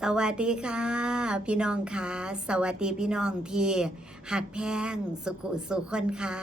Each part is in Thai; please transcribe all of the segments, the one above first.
สวัสดีค่ะ พี่น้องค่ะ สวัสดีพี่น้องที่หักแพงสุขุสุขคนค่ะ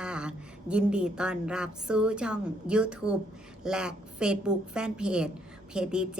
ยินดีต้อนรับสู่ช่อง YouTube และ Facebook Fanpage เพจดีเจ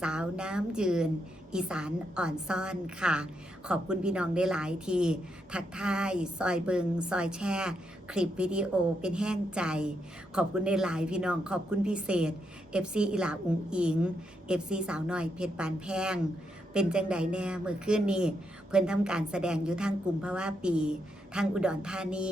สาวน้ำยืน อีสานอ่อนซ่อนค่ะ ขอบคุณพี่น้องได้หลายที ทักทายซอยเบิงซอยแช่ คลิปวิดีโอเป็นแห้งใจ ขอบคุณได้หลายพี่น้องขอบคุณพิเศษ FC อิหลาอุงอิง FC สาวน้อยเพชรปานแพง เป็นจังไดแน่เมื่อคืนนี้เพิ่นทำการแสดงอยู่ทางกลุ่มภาวะปีทางอุดรธานี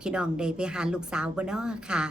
พี่น้องได้ไปหาลูกสาวบ่เนาะค่ะ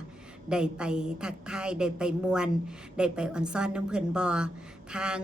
ได้ไปทักทายได้ไปมวน ได้ไปออนซ่อนน้ำเพิ่นบอทาง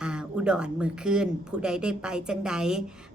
ออุดรมือคืนผู้ใดได้ไปจังใด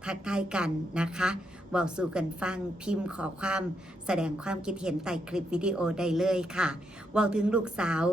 ทักทายกันนะคะ บอกสู่กันฟังพิมพ์ขอความแสดงความคิดเห็นใต้คลิปวิดีโอได้เลยค่ะว่าถึงลูกสาว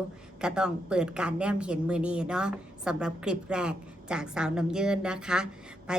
ก็ต้องเปิดการแนมเห็นมือนี้เนาะสำหรับคลิปแรกจากสาวน้ำเยินนะคะ ไป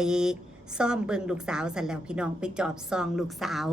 ซ่อมเบิงลูกสาวสันแล้วพี่น้องไปจอบซองลูกสาว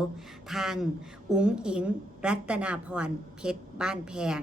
ทางอุ๋งอิงรัตนาพรเพชรบ้านแพง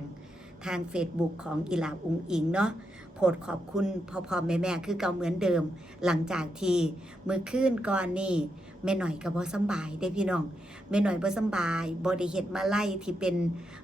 ทางเฟซบุ๊กของอีหลาอุงอิงเนาะโพสต์ขอบคุณพ่อพ่อแม่แม่คือเก่าเหมือนเดิม หลังจากที่เมื่อคืนก่อนนี่แม่หน่อยก็บ่สบายได้พี่น้องแม่หน่อยบ่สบายบ่ได้เฮ็ดมาไล่ที่เป็น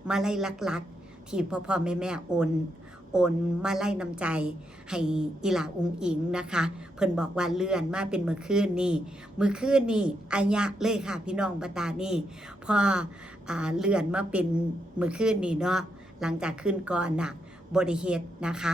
มาไล่ลักๆ ที่พ่อพ่อแม่แม่โอนโอนมาไล่นำใจ ให้อีหลาอุงอิงนะคะ เพิ่นบอกว่าเลื่อนมาเป็นมือคืนนี่มือคืนนี่อายะเลยค่ะพี่น้องปตานี่พออเลื่อนมาเป็นมือคืนนี่เนาะ หลังจากขึ้นก่อนน่ะบริเฮดนะคะ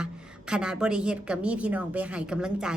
ขนาดบริเฮดก็มีพี่น้องไปให้กำลังใจ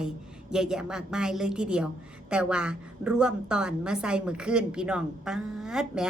เยอะแยะมากมายเลยทีเดียว แต่ว่าร่วมตอนมาใส่มือคืนพี่น้องป๊าดแม่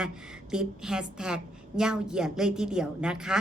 ติดแฮชแท็กเย่าเหยียดเลยทีเดียวนะคะ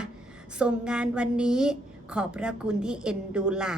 ส่งงานวันนี้ขอบพระคุณที่เอ็นดูหลา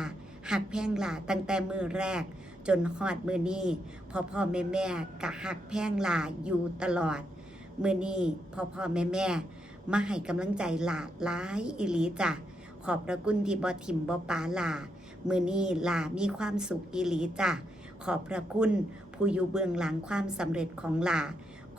หักแพงหลาตั้งแต่มือแรก จนฮอดมือนี้พ่อพ่อแม่แม่กะหักแพงหลาอยู่ตลอด มือนี้พ่อพ่อแม่แม่ มาให้กำลังใจหลาหลายอิลีจ้ะขอบพระคุณที่บอถิ่มบอปาหลามือนี้หลามีความสุขอิลีจ้ะขอบพระคุณผู้อยู่เบื้องหลังความสำเร็จของหลา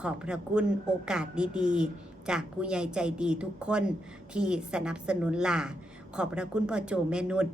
ขอบพระคุณโอกาสดีๆ จากผู้ใหญ่ใจดีทุกคนที่สนับสนุนหลาขอบพระคุณพ่อโจแม่นุช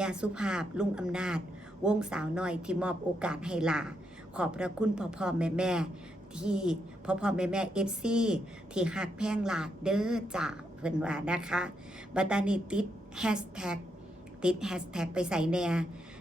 ยาสุภาพลุงอำนาจ วงสาวน้อยที่มอบโอกาสให้หลาขอบพระคุณพ่อพ่อแม่แม่ ที่พ่อพ่อแม่แม่เอฟซีที่หักแพงหลาดเด้อจ่าเพิ่นว่านะคะบัตานีติดแฮชแท็กติดแฮชแท็กไปใส่แน่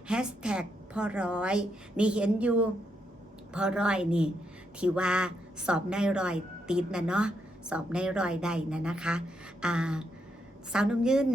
แฮชแท็กพ่อร้อย นี่เห็นอยู่พ่อร้อยนี่ ที่ว่าสอบในรอยติดนะเนาะสอบในรอยใดนะนะคะอ่าสาวน้ำยืน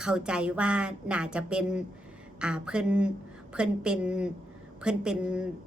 เข้าใจว่าน่าจะเป็นอ่าเพิ่นเพิ่นเป็น เพิ่นเป็น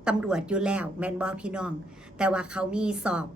ตำรวจอยู่แล้ว แมนบอพี่น้อง แต่ว่าเขามีสอบ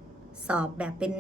สอบแบบเป็น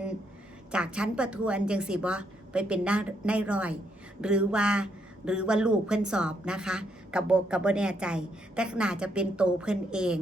จากชั้นประทวนจังสิบอไปเป็นหน้าในรอย หรือว่าหรือว่าลูกเพิ่อนสอบนะคะ กับโบกับบแน่ใจ แต่น่าจะเป็นโตเพิ่อนเอง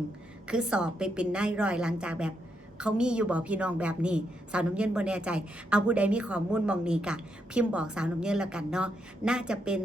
คือสอบไปเป็นนายรอยหลังจากแบบเขามีอยู่บอกพี่น้องแบบนี้ สาวน้ำเย็นบ่แน่ใจ เอาผู้ใดมีข้อมูลมองนี้กะ พิมพ์บอกสาวน้ำเย็นแล้วกันเนาะน่าจะเป็น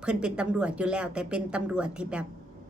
เพิ่อนเป็นตำรวจอยู่แล้ว แต่เป็นตำรวจที่แบบ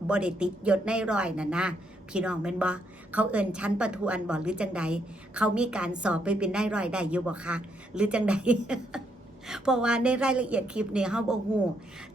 บริติดยศในรอยน่ะนะพี่น้องแม่นบ่เขาเอินชั้นประทวนบ่หรือจังใดเขามีการสอบไปเป็นได้รอยได้อยู่บ่คะหรือจังใดเพราะว่าในรายละเอียดคลิปเนี่ยเฮาบ่ฮู้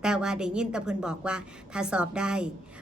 แต่ว่าได้ยินแต่เพิ่นบอกว่า ถ้าสอบได้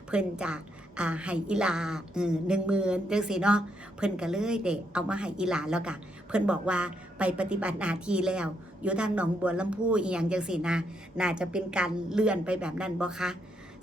เพิ่นจะอ่าให้อีลาเออ10,000จังซี่เนาะเพิ่นก็เลยได้เอามาให้อีหลาแล้วก็เพิ่นบอกว่าไปปฏิบัติหน้าที่แล้ว อยู่ทางหนองบัวลำพูอีหยังจังซี่นะน่าจะเป็นการเลื่อนไปแบบนั้นบ่คะ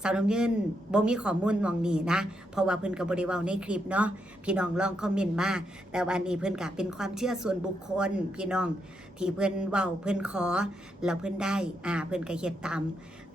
สาวน้ำเงินบ่มีข้อมูลมองนี้นะ เพราะว่าเพิ่นก็บ่ได้เว้าในคลิปเนาะพี่น้องลองคอมเมนต์มาแต่วันนี้เพิ่นก็เป็นความเชื่อส่วนบุคคล พี่น้องที่เพิ่นเว้าเพิ่นขอแล้วเพิ่นได้อ่าเพิ่นก็เฮ็ดตาม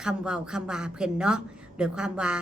คำเว้าคำว่าเพิ่นเนาะโดยความว่า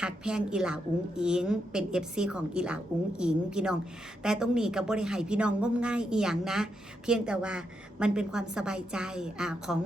หักแพงอีหลาอุงอิง เป็น FC ของอีหลาอุงอิง พี่น้อง แต่ตรงนี้ก็บ่ได้ให้พี่น้องงมง่ายอีหยังนะ เพียงแต่ว่ามันเป็นความสบายใจอ่าของ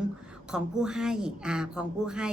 ของผู้ให้อ่าของผู้ให้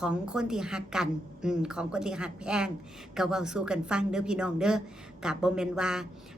ของคนที่หักกันอืมของคนที่หักแพงก็เว้าสู้กันฟังเด้อพี่น้องเด้อกับโบ่แม่นว่า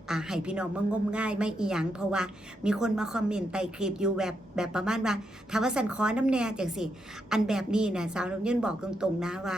อ่าให้พี่น้องมางมง่ายไม่อีหยังเพราะว่ามีคนมาคอมเมนต์ใต้คลิปอยู่แบบแบบประมาณว่าถ้าว่าสันขอน้ำแน่จังสิอันแบบนี้นะสาวน้ำยืนบอกตรงๆนะว่า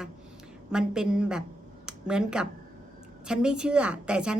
มันเป็นแบบเหมือนกับ ฉันไม่เชื่อ แต่ฉัน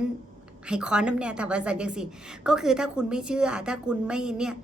ให้ขอน้ำแน่แต่ว่าสันจังสิก็คือถ้าคุณไม่เชื่อ ถ้าคุณไม่เนี่ย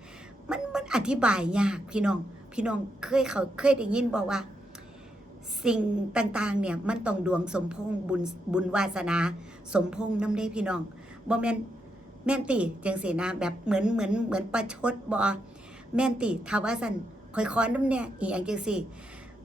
มันมันอธิบายยากพี่น้อง พี่น้องเคยเขาเคยได้ยินบอกว่า สิ่งต่างๆ เนี่ย มันต้องดวงสมพงบุญบุญวาสนา สมพงน้ำได้พี่น้องบ่แม่นแม่นติจังสีนะแบบเหมือนเหมือนเหมือนประชดบ่แม่นติถ้าว่าซั่นคอยคอนน้ำเนี่ยอีหยังจังซี่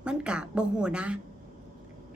มันกะบ่ฮู้นะ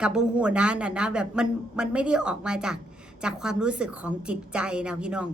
กับบ่ฮู้นะน่ะนะแบบมันมันไม่ได้ออกมาจากจากความรู้สึกของจิตใจนะพี่น้อง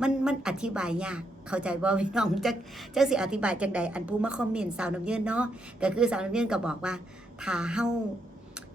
มันมันอธิบายยากเข้าใจบ่าพี่น้องจักจักสิอธิบายจังใดอันผู้มาคอมเมนต์สาวน้ำเยืนเนาะก็คือสาวน้ำเยืนก็บอกว่าถ้าเฮา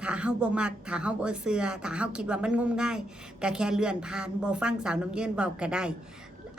ถ้าเฮาบ่มักถ้าเฮาบ่เชื่อถ้าเฮาคิดว่ามันงมง่ายก็แค่เลื่อนผ่านบ่ฟังสาวน้ำเยืนเว้าก็ได้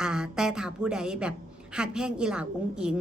อ่าแต่ถ้าผู้ใดแบบหักแพงอีหลาอุ้งอิง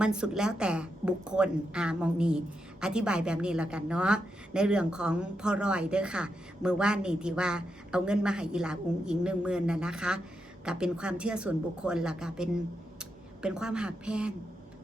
มันสุดแล้วแต่บุคคลอ่ามองนี่อธิบายแบบนี้แล้วกันเนาะในเรื่องของพ่อรอยเด้อค่ะเมื่อว่านนี่ที่ว่าเอาเงินมาให้อีหลาอุ้งอิงหนึ่งหมื่นน่ะนะคะ ก็เป็นความเชื่อส่วนบุคคลล้วก็เป็นเป็นความหักแพง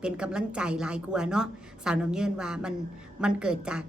เป็นกำลังใจหลายกลัวเนาะสาวน้ำเยินว่ามันมันเกิดจาก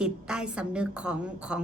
จิตใต้สำนึกของของ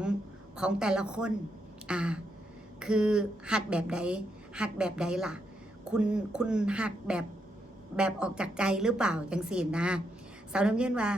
ของแต่ละคนอ่าคือหักแบบใดหักแบบใดล่ะ คุณคุณหักแบบแบบออกจากใจหรือเปล่าจังสีนะสาวน้ำเยินว่า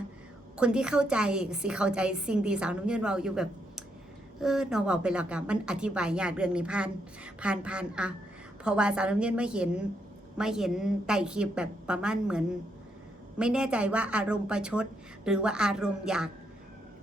คนที่เข้าใจสิเข้าใจสิ่งที่สาวน้ำเยินเราอยู่แบบเออนอเวาไปแล้วกับมันอธิบายยากเรื่องนี้ผ่านผ่านผ่านอะ เพราะว่าสาวน้ำเยินไม่เห็นไม่เห็นไต่คลิปแบบประมาณเหมือน ไม่แน่ใจว่าอารมณ์ประชด หรือว่าอารมณ์อยาก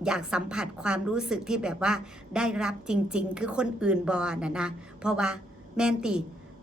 อยากสัมผัสความรู้สึกที่แบบว่าได้รับจริง ๆ คือคนอื่นบอน่ะนะเพราะว่าแมนติ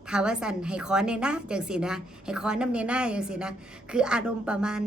ทาวสันให้คอในหน้าจังสินะให้คอน้ำในหน้าจังสินะคืออารมณ์ประมาณ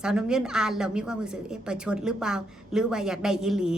สาวน้ำเยื่นอ่านแล้วมีความรู้สึกเอ๊ะประชดหรือเปล่า หรือว่าอยากได้อีหลี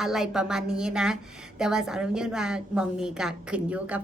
อะไรประมาณนี้นะ แต่ว่าสาวน้ำเยื่นว่ามองนี้ก็ขึ้นอยู่กับ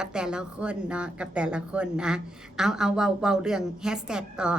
กับแต่ละคนเนาะกับแต่ละคนนะ เอาเอาเว้าเว้าเรื่องแฮชแท็กต่อ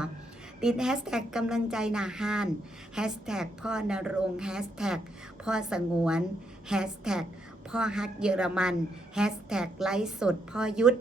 ติดแฮชแท็กกำลังใจนาฮานแฮชแท็กพ่อนรงแฮชแท็กพ่อสงวนแฮชแท็กพ่อฮักเยอรมันแฮชแท็กไลฟ์สดพ่อยุทธ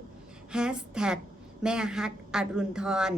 แฮชแท็กแม่ฮักอรุณทร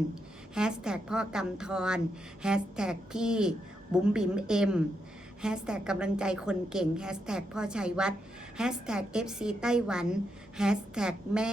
แฮชแท็กพ่อกำทรแฮชแท็กพี่บุ๋มบิ๋มเอ็ม แฮชแท็กกำลังใจคนเก่งแฮชแท็กพ่อชัยวัฒน์แฮชแท็กเอฟซีไต้หวันแฮชแท็กแม่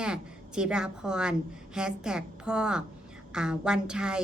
จิราพรแฮชแท็กพ่ออวันชัย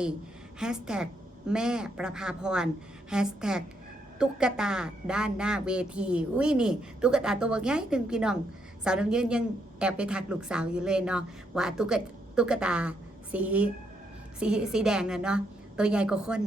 แฮชแท็กแม่ประภาพรแฮชแท็กตุ๊กตาด้านหน้าเวที อุ้ยนี่ ตุ๊กตาตัวใหญ่หนึ่งพี่น้อง สาวน้ำเยืนยังแอบไปทักลูกสาวอยู่เลยเนาะว่าตุ๊กตาตุ๊กตาสีสีสีแดงน่ะเนาะตัวใหญ่กว่าคน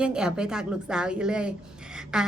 ยังแอบไปทักลูกสาวอยู่เลยอ่า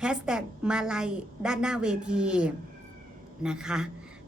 แฮชแท็กมาลัยด้านหน้าเวทีนะคะ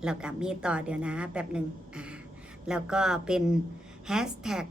แล้วก็มีต่อเดี๋ยวนะแป๊บหนึ่งอ่าแล้วก็เป็นแฮชแท็ก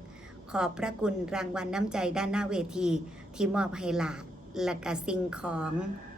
ขอบพระคุณรางวัลน้ำใจด้านหน้าเวที ที่มอบให้หลาดและก็สิ่งของ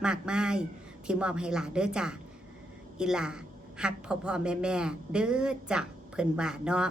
มากมายที่มอบให้หลาดเด้อจ้ะอีหลาหักพ่อพ่อแม่แม่เด้อจ้ะเพิ่นว่าเนาะ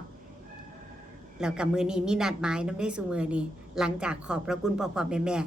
แล้วกับมือนี้มีนัดหมายน้ำได้สูมือนี้ หลังจากขอบพระคุณพ่อพ่อแม่แม่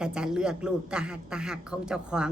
ก็จะเลือกลูกตาหักตาหักของเจ้าของ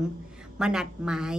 มานัดหมาย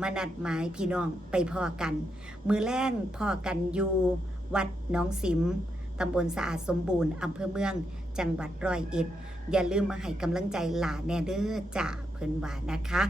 มานัดหมายพี่น้องไปพ่อกัน มือแรงพ่อกันอยู่วัดน้องสิมตำบลสะอาดสมบูรณ์อำเภอเมือง จังหวัดร้อยเอ็ด อย่าลืมมาให้กำลังใจหลาแน่เด้อจ่าเพิ่นว่านะคะ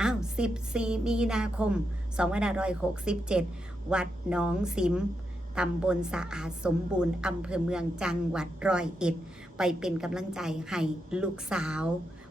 อ้าว14 มีนาคม2567 วัดหน้องสิมตำบลสะอาดสมบูรณ์อำเภอเมืองจังหวัดร้อยเอ็ด ไปเป็นกำลังใจให้ลูกสาว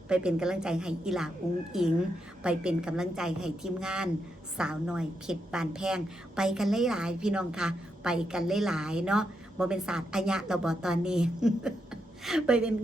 ไปเป็นกำลังใจให้อีหลาอุ้งอิง ไปเป็นกำลังใจให้ทีมงาน สาวน้อยเพชรบานแพง ไปกันหลายๆพี่น้องคะไปกันหลายๆเนาะบ่เป็นศาสตร์อายะเราบอกตอนนี้ไปเป็น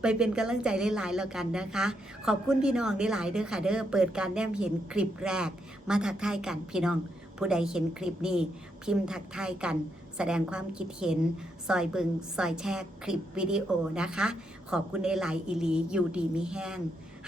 ไปเป็นกำลังใจหลายๆแล้วกันนะคะ ขอบคุณพี่น้องได้หลายๆเด้อค่ะเด้อเปิดการแนมเห็นคลิปแรก มาทักทายกันพี่น้อง ผู้ใดเห็นคลิปนี้ พิมพ์ทักทายกัน แสดงความคิดเห็น ซอยบึง ซอยแชร์คลิปวิดีโอนะคะ ขอบคุณในหลายอิลีอยู่ดีมีแห้ง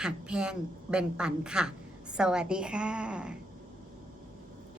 หักแพง แบ่งปันค่ะ สวัสดีค่ะ